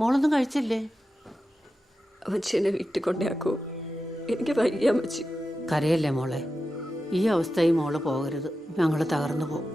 മോളൊന്നും കഴിച്ചില്ലേ? അമ്മച്ചി എന്നെ വീട്ടിൽ കൊണ്ടാക്കൂ എനിക്ക് വയ്യ അമ്മച്ചി. കരയല്ലേ മോളെ? ഈ അവസ്ഥയിൽ മോൾ പോകരുത്. ഞങ്ങൾ തകർന്നു പോകും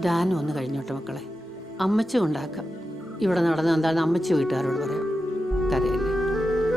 ദാനം ഒന്ന് കഴിഞ്ഞോട്ടെ മക്കളെ. അമ്മച്ചി ഉണ്ടാക്കാം. ഇവിടെ നടന്ന എന്താണെന്ന് അമ്മച്ചി വീട്ടുകാരോട് പറയാം. കരയല്ലേ?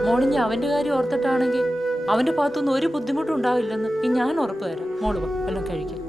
മോളിഞ്ഞ് അവന്റെ കാര്യം ഓർത്തിട്ടാണെങ്കിൽ അവന്റെ ഭാഗത്തുനിന്ന് ഒരു ബുദ്ധിമുട്ടും ഉണ്ടാവില്ലെന്ന് ഈ ഞാൻ ഉറപ്പ് തരാം. മോൾ വാ എല്ലാം കഴിക്കാം.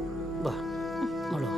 വാ. മോൾ വാ.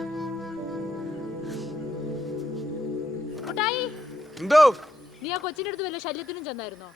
എന്തോ? നീ ആ കൊച്ചിന്റെ അടുത്ത് വല്ല ശല്യത്തിനും ചെന്നായിരുന്നോ?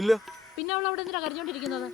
ഇല്ല. പിന്നെ അവൾ അവിടെ എന്തിനാ കരഞ്ഞോണ്ടിരിക്കുന്നത്?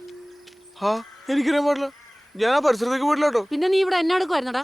ഹാ എനിക്കറിയാൻ പാടില്ല. ഞാൻ ആ പരിസരത്തേക്ക് പോയിട്ടില്ല കേട്ടോ പിന്നെ നീ ഇവിടെ എന്നെ എടുക്കുമായിരുന്നടാ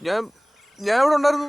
ഞാൻ ഞാൻ ഇവിടെ ഉണ്ടായിരുന്നു.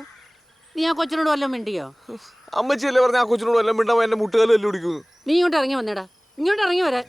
നീ ആ കൊച്ചിനോട് വല്ലതും മിണ്ടിയോ? അമ്മച്ചിയല്ലേ പറഞ്ഞ ആ കൊച്ചിനോട് വല്ലതും മിണ്ടാ എന്റെ മുട്ടുകാലും എല്ലാം പിടിക്കുന്നു നീ ഇങ്ങോട്ട് ഇറങ്ങി വന്നേടാ. ഇങ്ങോട്ട് ഇറങ്ങി വരാൻ.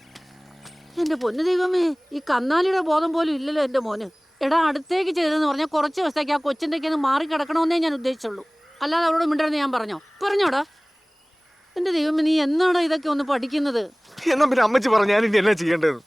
എന്റെ പൊന്നു ദൈവമേ ഈ കന്നാലിയുടെ ബോധം പോലും ഇല്ലല്ലോ എന്റെ മോന്. എടാ അടുത്തേക്ക് ചെയ്തതെന്ന് പറഞ്ഞാൽ കുറച്ച് ദിവസത്തേക്ക് ആ കൊച്ചിന്റെ ഒന്ന് മാറി കിടക്കണമെന്നേ ഞാൻ ഉദ്ദേശിച്ചുള്ളൂ. അല്ലാതെ അവരോട് മിണ്ടരുന്ന് ഞാൻ പറഞ്ഞോ. പറഞ്ഞോടാ. എന്റെ ദൈവമേ നീ എന്നാണ് ഇതൊക്കെ ഒന്ന് പഠിക്കുന്നത്? എന്നാ പിന്നെ അമ്മച്ചി പറഞ്ഞു ഞാൻ ഇനി എന്നാ ചെയ്യേണ്ടത്?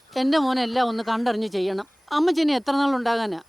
മോനെ എല്ലാം ഒന്ന് കണ്ടറിഞ്ഞ് ചെയ്യണം. അമ്മച്ചിനി എത്ര നാളുണ്ടാകാനാ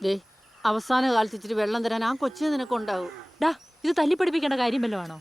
ദേ അവസാന കാലത്ത് ഇച്ചിരി വെള്ളം തരാൻ ആ കൊച്ചിന് നിനക്കുണ്ടാവും ഡാ ഇത് തല്ലി പഠിപ്പിക്കേണ്ട കാര്യം വല്ലതും ആണോ?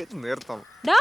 ഏത് നേരത്താണ്? ഡാ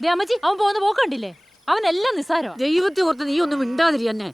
ദേ അമ്മച്ചി അവൻ പോകുന്ന പോക്കണ്ടില്ലേ അവനെല്ലാം നിസ്സാരം ദൈവത്തെ ഓർത്ത് നീ ഒന്നും മിണ്ടാതിരി എന്നെ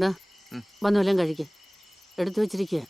ദാ, വന്ന് വല്ലതും കഴിക്ക. എടുത്തു വെച്ചിരിക്കുക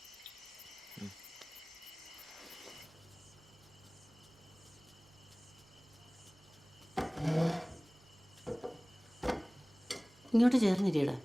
ഇങ്ങോട്ട് ചേർന്നിരിയടാ.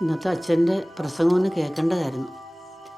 ഇന്നത്തെ അച്ഛന്റെ പ്രസംഗമൊന്ന് കേൾക്കേണ്ടതായിരുന്നു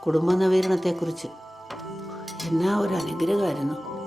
കുടുംബ നവീകരണത്തെക്കുറിച്ച്. എന്നാ ഒരു അനുഗ്രഹമായിരുന്നു.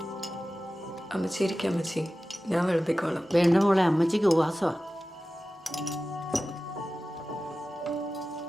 അമ്മച്ചി ഇരിക്കും അമ്മച്ചി. ഞാൻ വെളുപ്പിക്കോളാം. വേണ്ട മോളെ അമ്മച്ചിക്ക് ഉപവാസമാ.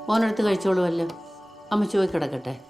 മോനെടുത്ത് കഴിച്ചോളുമല്ലോ അമ്മച്ചി പോയി കിടക്കട്ടെ.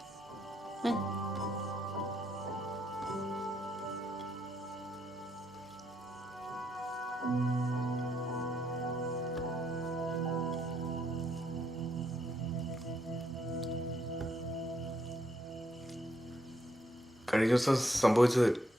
കഴിഞ്ഞ ദിവസം സംഭവിച്ചത്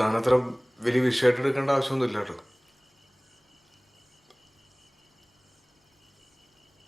താനത്ര വലിയ വിഷയമായിട്ട് എടുക്കേണ്ട ആവശ്യമൊന്നുമില്ല കേട്ടോ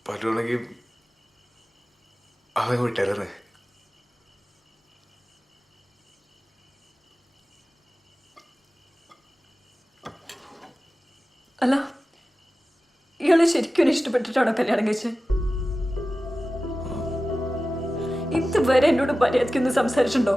പറ്റുവാണെങ്കിൽ അതങ്ങ് വിട്ടേരേ അല്ല ഇയാളെ ശരിക്കും ഇഷ്ടപ്പെട്ടിട്ടാണ് ഇഷ്ടപ്പെട്ടിട്ടാണോ കല്യാണം കഴിച്ചത് ഇതുവരെ എന്നോട് മര്യാദയ്ക്കൊന്ന് സംസാരിച്ചിട്ടുണ്ടോ?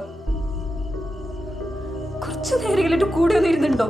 കുറച്ചു എന്റെ കൂടെ ഒന്ന് ഇരുന്നുണ്ടോ?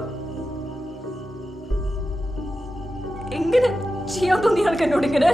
എങ്ങനെ ചെയ്യാൻ തോന്നി ആൾക്ക് എന്നോട് ഇങ്ങനെ?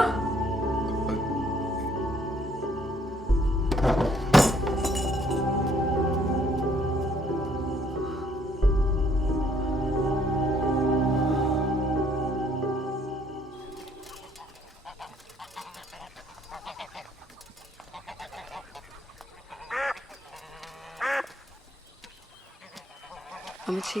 അമ്മച്ചി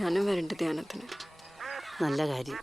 ഞാനും വരണ്ട ധ്യാനത്തിന്. നല്ല കാര്യം.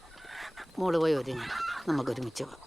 മോൾ പോയി ഒരുങ്ങി നമുക്കൊരുമിച്ച് പോവാം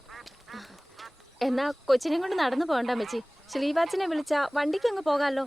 എന്നാ കൊച്ചിനെ കൊണ്ട് നടന്നു പോകണ്ട അമ്മച്ചി. ശ്രീവാച്ചനെ വിളിച്ച വണ്ടിക്ക് അങ്ങ് പോകാമല്ലോ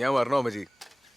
ഞാൻ വരണോ അമ്മച്ചി?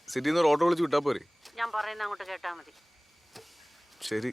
സിറ്റിന്ന് ഓട്ടോ വിളിച്ച് വിട്ടാ പോരെ? ഞാൻ പറയുന്ന അങ്ങോട്ട് കേട്ടാ മതി. ശരി.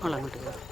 മോളങ്ങോട്ട് കയറും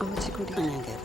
അമ്മച്ചി കൂടി. ഞാൻ കയറും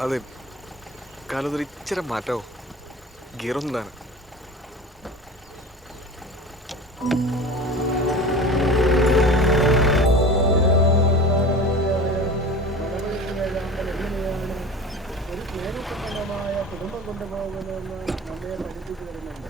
അതെ കാലത്തൊരു ഇച്ചിരി മാറ്റമോ ഗിയറൊന്നും കുടുംബം കൊണ്ടുപോകുന്നതെന്ന് നമ്മെ പഠിപ്പിച്ചു വരുന്നുണ്ട്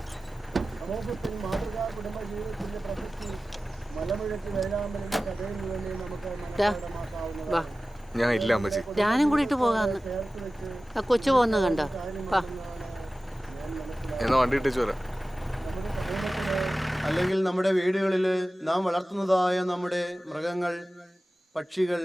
സമൂഹത്തിൽ ദാ, വാ. ഞാൻ ഇല്ല അമ്മച്ചി. ഞാനും കൂടിയിട്ട് പോകാന്ന്. ആ കൊച്ചു പോകുന്ന കണ്ടോ? വാ. എന്നാ വണ്ടി ഇട്ടിച്ചു വരാം. അല്ലെങ്കിൽ നമ്മുടെ വീടുകളിൽ നാം വളർത്തുന്നതായ നമ്മുടെ മൃഗങ്ങൾ പക്ഷികൾ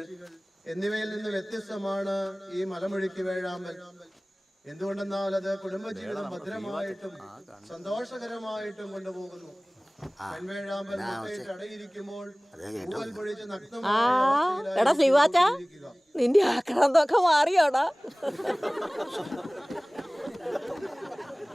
എന്നിവയിൽ നിന്ന് വ്യത്യസ്തമാണ് ഈ മലമുഴുക്കി വേഴാമ്പൽ. എന്തുകൊണ്ടെന്നാൽ അത് കുടുംബജീവിതം ഭദ്രമായിട്ടും സന്തോഷകരമായിട്ടും കൊണ്ടുപോകുന്നു. പെൺവേഴാമ്പൽ മുട്ടയിട്ട് അടയിരിക്കുമ്പോൾ പൂവൽ പൊഴിച്ച് നിന്റെ ആക്രാന്തൊക്കെ മാറിയോടാ.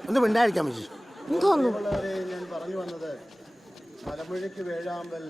ഒന്ന് മിണ്ടായിരിക്കാൻ പറ്റി ഞാൻ പറഞ്ഞു വന്നത് മലമുഴുക്കി വേഴാമ്പൽ.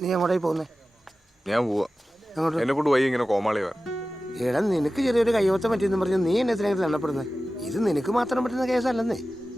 നീ എങ്ങോട്ടായി പോകുന്നേ? ഞാൻ പോവാ. എങ്ങോട്ട് എന്നെ കൊണ്ട് വയ്യ ഇങ്ങനെ കോമാളിയാവാൻ എടാ നിനക്ക് ചെറിയൊരു കയ്യോത്തം പറ്റിയെന്ന് പറഞ്ഞ് നീ എന്നെ സ്നേഹത്തിൽ എണ്ണപ്പെടുന്നത് ഇത് നിനക്ക് മാത്രം പറ്റുന്ന കേസല്ലെന്നേ.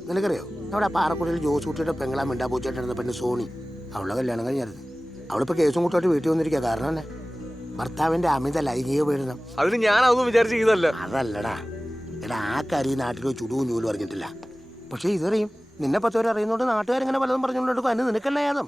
നിനക്കറിയോ? അവിടെ ആ പാറക്കുടിയിൽ ജോസ് കുട്ടിയുടെ പെങ്ങളാ മിണ്ടാ പൂച്ചായിട്ട് പെണ്ണ് സോണി. അവളുടെ കല്യാണം കഴിഞ്ഞായിരുന്നു. അവളിപ്പോൾ കേസും കൂട്ടായിട്ട് വീട്ടിൽ വന്നിരിക്കുക കാരണം തന്നെ ഭർത്താവിന്റെ അമിത ലൈംഗിക പീഡനം. അതിന് ഞാൻ അതൊന്നും വിചാരിച്ച് ചെയ്തല്ല അതല്ലടാ. എടാ ആ കാര്യം നാട്ടിൽ ചുടുവും ചൂലും അറിഞ്ഞിട്ടില്ല. പക്ഷേ ഇതറിയും. നിന്നെ പത്ത് പേര് അറിയുന്നോണ്ട് നാട്ടുകാരെങ്ങനെ പലതും പറഞ്ഞുകൊണ്ടിരിക്കും അതിന് നിനക്കല്ല ഏതം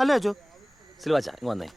അല്ലേ അച്ചോ സിൽവാച്ച ഇങ്ങ് വന്നേ.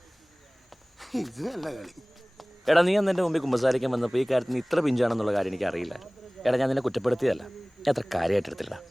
എടാ നീ അന്ന് എന്റെ മുമ്പിൽ കുമ്പസാരിക്കാൻ വന്നപ്പോൾ ഈ കാര്യത്തിൽ നീ ഇത്ര പിഞ്ചാണെന്നുള്ള കാര്യം എനിക്ക് അറിയില്ല. എടാ ഞാൻ നിന്നെ കുറ്റപ്പെടുത്തിയതല്ല. ഞാൻ അത്ര കാര്യമായിട്ട് എടുത്തില്ല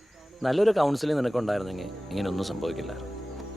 നല്ലൊരു കൗൺസിലിംഗ് നിനക്കുണ്ടായിരുന്നെങ്കിൽ ഇങ്ങനെയൊന്നും സംഭവിക്കില്ല.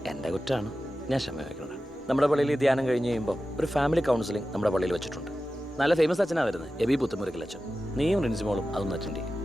എന്റെ കുറ്റമാണ് ഞാൻ ക്ഷമ വയ്ക്കുന്നത് നമ്മുടെ പള്ളിയിൽ ധ്യാനം കഴിഞ്ഞ് കഴിയുമ്പോൾ ഒരു ഫാമിലി കൗൺസിലിംഗ് നമ്മുടെ പള്ളിയിൽ വെച്ചിട്ടുണ്ട്. നല്ല ഫേമസ് അച്ഛനാണ് വരുന്നത്. എബി പുത്തുമുറിക്കൽ അച്ഛൻ. നീയും റിൻസിമോളും അതൊന്ന് അറ്റൻഡ് ചെയ്യും.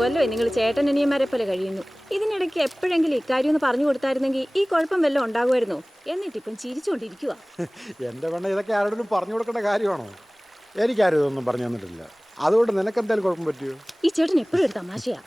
ഇത്രയും നിങ്ങൾ ചേട്ടൻ അനിയന്മാരെ പോലെ കഴിയുന്നു. ഇതിനിടയ്ക്ക് എപ്പോഴെങ്കിലും ഇക്കാര്യം ഒന്ന് പറഞ്ഞു കൊടുത്തായിരുന്നെങ്കിൽ ഈ കുഴപ്പം വല്ലതും എന്നിട്ട് എന്നിട്ടിപ്പം ചിരിച്ചുകൊണ്ടിരിക്കുക എന്റെ പെണ്ണ ഇതൊക്കെ ആരോടും പറഞ്ഞു കൊടുക്കേണ്ട കാര്യമാണോ? എനിക്കാരും ഇതൊന്നും പറഞ്ഞു തന്നിട്ടില്ല. അതുകൊണ്ട് നിനക്ക് എന്തായാലും കുഴപ്പം പറ്റിയോ? ഈ ചേട്ടൻ എപ്പോഴും ഒരു തമാശയാ.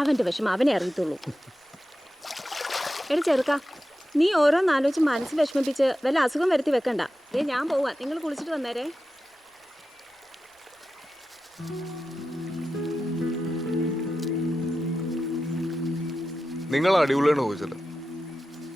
അവന്റെ വിഷമം അവനെ അറിയത്തുള്ളൂ. എടാ ചെറുക്ക നീ ഓരോന്നാലോചിച്ച് മനസ്സ് വിഷമിപ്പിച്ച് വല്ല അസുഖം വരുത്തി വെക്കണ്ട. ദേ ഞാൻ പോവാ. നിങ്ങൾ കുളിച്ചിട്ട് വന്നേരേ. നിങ്ങൾ അടിപൊളിയാണ് ചോദിച്ചത്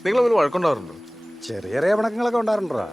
നിങ്ങൾ അവന് വഴക്കുണ്ടാറുണ്ടോ ചെറിയ ചെറിയ പിണക്കങ്ങളൊക്കെ ഉണ്ടാറുണ്ടോ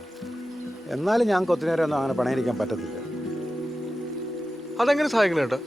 എന്നാലും ഞാൻ ഒത്തിരി നേരം ഒന്നും അങ്ങനെ പണയിരിക്കാൻ പറ്റത്തില്ല. അതെങ്ങനെ സഹായിക്കണം ഏട്ടാ?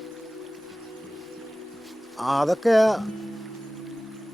അതൊക്കെ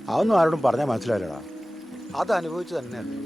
അതൊന്നും ആരോടും പറഞ്ഞാൽ മനസ്സിലായില്ലടാ അത് അനുഭവിച്ചു തന്നെയല്ലേ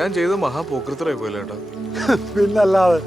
ഞാൻ ചെയ്ത മഹാപോക്രിത്തരായി പോയില്ല ഏട്ടാ? പിന്നല്ലാതെ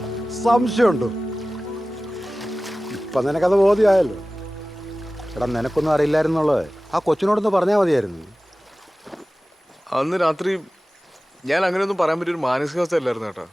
സംശയമുണ്ടോ? ഇപ്പൊ നിനക്കത് ബോധ്യമായല്ലോ. എടാ നിനക്കൊന്നും അറിയില്ലായിരുന്നുള്ളത് ആ കൊച്ചിനോടൊന്ന് പറഞ്ഞാൽ മതിയായിരുന്നു. അന്ന് രാത്രി ഞാൻ അങ്ങനെയൊന്നും പറയാൻ പറ്റിയൊരു മാനസികാവസ്ഥ അല്ലായിരുന്നു കേട്ടോ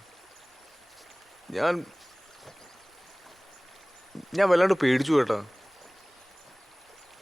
ഞാൻ ഞാൻ വല്ലാണ്ട് പേടിച്ചു കേട്ടാ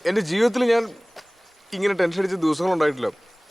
എന്റെ ജീവിതത്തിൽ ഞാൻ ഇങ്ങനെ ടെൻഷൻ അടിച്ച ദിവസങ്ങളുണ്ടായിട്ടില്ല.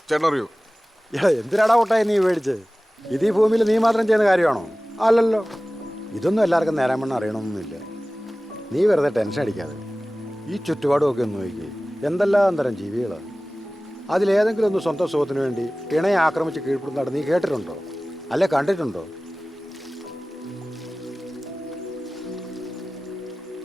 എടാ എന്തിനാടാ ഒട്ടായി നീ മേടിച്ച്? ഇത് ഈ ഭൂമിയിൽ നീ മാത്രം ചെയ്യുന്ന കാര്യമാണോ? അല്ലല്ലോ. ഇതൊന്നും എല്ലാവർക്കും നേരാൻ വണ്ണം അറിയണമെന്നില്ല. നീ വെറുതെ ടെൻഷൻ അടിക്കാതെ. ഈ ചുറ്റുപാടുമൊക്കെ ഒന്ന് നോക്കി. എന്തെല്ലാം തരം ജീവികളാണ് അതിലേതെങ്കിലും ഒന്ന് സ്വന്തം സുഖത്തിന് വേണ്ടി ഇണയെ ആക്രമിച്ച് കീഴ്പ്പെടുന്നതാണ് നീ കേട്ടിട്ടുണ്ടോ? അല്ലെ കണ്ടിട്ടുണ്ടോ?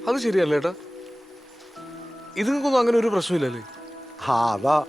അത് ശരിയല്ല ഏട്ടാ? ഇതുങ്ങൾക്കൊന്നും അങ്ങനെ ഒരു പ്രശ്നമില്ലല്ലേ? ആ അതാ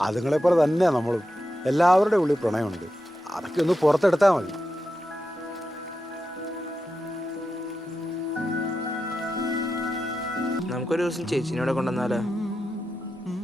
അതുങ്ങളെപ്പോലെ തന്നെയാ നമ്മളും. എല്ലാവരുടെ ഉള്ളിൽ പ്രണയമുണ്ട്. അതൊക്കെ ഒന്ന് പുറത്തെടുത്താൽ മതി. നമുക്കൊരു ദിവസം ചേച്ചിനോടെ കൊണ്ടുവന്നാലോ?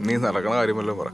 നീ നടക്കണ കാര്യമല്ലോ പറ.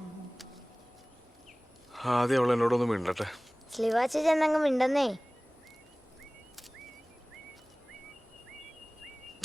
ആദ്യം അവൾ എന്നോടൊന്ന് മിണ്ടട്ടെ. സ്ലിവാച്ച ചെന്നങ്ങ് മിണ്ടെന്നേ.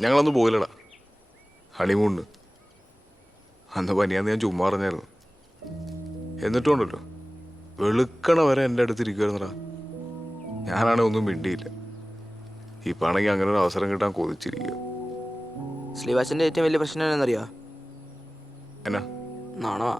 ഞങ്ങളൊന്നും പോയില്ലടാ. ഹണിമൂണ് അന്ന് പനിയാന്ന് ഞാൻ ചുമ്മാ എന്നിട്ടുണ്ടല്ലോ വെളുക്കണ വരെ എന്റെ അടുത്ത് ഇരിക്കുവായിരുന്നടാ. ഞാനാണെ ഒന്നും മിണ്ടിയില്ല. ഈ ആണെങ്കിൽ അങ്ങനെ ഒരു അവസരം കിട്ടാൻ കൊതിച്ചിരിക്കുക ശ്രീവാസിന്റെ ഏറ്റവും വലിയ പ്രശ്നം എന്നറിയോ എന്നാ? നാണമാ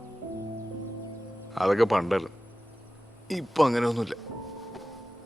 അതൊക്കെ പണ്ടല്ലോ. ഇപ്പൊ അങ്ങനെയൊന്നുമില്ല.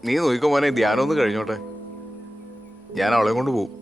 നീ നോക്കിക്കോ മോനെ ധ്യാനം ഒന്ന് കഴിഞ്ഞോട്ടെ. ഞാൻ അവളെ കൊണ്ട് പോകും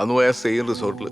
അന്ന് പോയ സെയിം റിസോർട്ടിൽ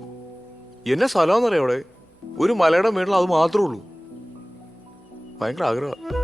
എന്നെ സ്ഥലമെന്നറിയാം അവിടെ? ഒരു മലയുടെ മേളിൽ അത് മാത്രമേ ഉള്ളൂ. ഭയങ്കര ആഗ്രഹമാണ്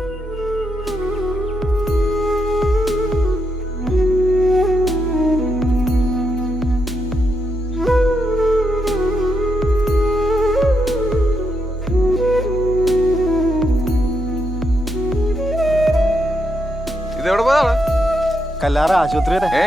കല്ലാറ ആശുപത്രി വരെ ഏ?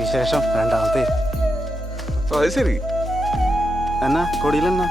വിശേഷം രണ്ടാമത്തെ. ഓ അത് ശരി. എന്നാ കൊടിയിലെന്നാ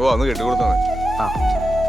ഓ അന്ന് കെട്ടിക്കൊടുത്താ മതി ആ.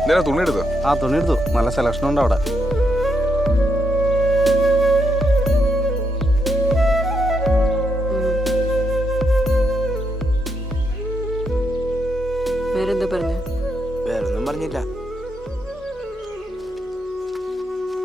നേരെ തുണി എടുത്തോ? ആ തുണി എടുത്തു. നല്ല സെലക്ഷൻ ഉണ്ട് അവിടെ. വേറെന്താ പറഞ്ഞ? വേറെ ഒന്നും പറഞ്ഞില്ല.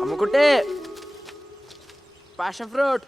അമ്മുക്കുട്ടേ പാഷൻ ഫ്രൂട്ട്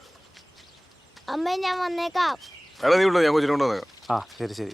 അമ്മ ഞാൻ വന്നേക്കാം. എടാ നീ വിട്ടോ ഞാൻ കൊച്ചിനെ കൊണ്ട് വന്നേക്കാം. ആ ശരി ശരി.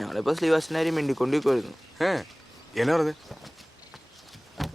ഞങ്ങളിപ്പോൾ ശ്രീവാസനാരി മിണ്ടിക്കൊണ്ടിരിക്കുമായിരുന്നു ഏ എന്നാ പറഞ്ഞേ?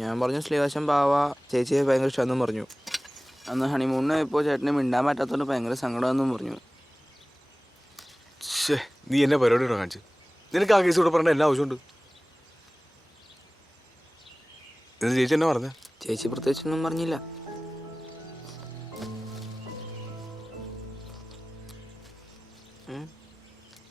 ഞാൻ പറഞ്ഞു ശ്രീവാശൻ പാവ ചേച്ചിയെ ഭയങ്കര ഇഷ്ടമെന്നും പറഞ്ഞു. അന്ന് ഹണിമൂണിന് ഇപ്പോൾ ചേട്ടന് മിണ്ടാൻ പറ്റാത്തതുകൊണ്ട് ഭയങ്കര സങ്കടമെന്നും പറഞ്ഞു. ശ്ശേ നീ എന്നെ പരിപാടി ഇട്ടോ കാണിച്ച്? നിനക്ക് ആ കേസ് കൂടെ പറഞ്ഞ എല്ലാ ആവശ്യമുണ്ട്. ഇത് ചേച്ചി എന്നാ പറഞ്ഞ? ചേച്ചി പ്രത്യേകിച്ചൊന്നും പറഞ്ഞില്ല.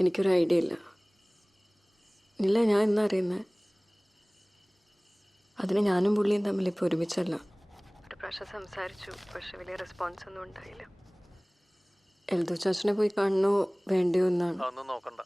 എനിക്കൊരു ഐഡിയ ഇല്ല. ഇല്ല ഞാൻ എന്നാ അറിയുന്നത് അതിന് ഞാനും പുള്ളിയും തമ്മിൽ ഇപ്പോൾ ഒരുമിച്ചല്ല. ഒരു പ്രാവശ്യം സംസാരിച്ചു പക്ഷെ വലിയ റെസ്പോൺസ് ഒന്നും ഉണ്ടായില്ല. എൽദോ ചാച്ചനെ പോയി കാണണോ വേണ്ടിയോ എന്നാണ്. അതൊന്നും നോക്കണ്ട.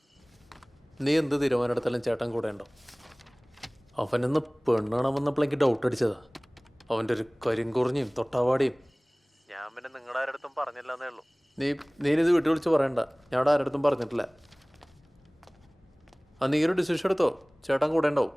നീ എന്ത് തീരുമാനമെടുത്താലും ചേട്ടൻ കൂടെ ഉണ്ടോ? അവനെന്ന് പെണ്ണാണാൻ വന്നപ്പോൾ എനിക്ക് ഡൗട്ട് അടിച്ചതാ. അവന്റെ ഒരു കരിങ്കുറിഞ്ഞും തൊട്ടാവാടിയും. ഞാൻ പിന്നെ നിങ്ങളുടെ ആരടുത്തും പറഞ്ഞില്ല എന്നേ ഉള്ളൂ. നീ നീ ഇത് വിട്ടു വിളിച്ച് പറയണ്ട. ഞാൻ അവിടെ ആരടുത്തും പറഞ്ഞിട്ടില്ല. ആ നീ ഒരു ഡിസിഷൻ എടുത്തോ? ചേട്ടൻ കൂടെ ഉണ്ടാവും.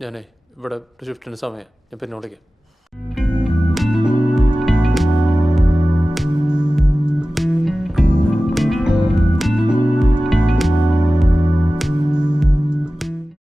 ഞാനേ ഇവിടെ ഷിഫ്റ്റിന് സമയം. ഞാൻ പിന്നെ വിളിക്കാം.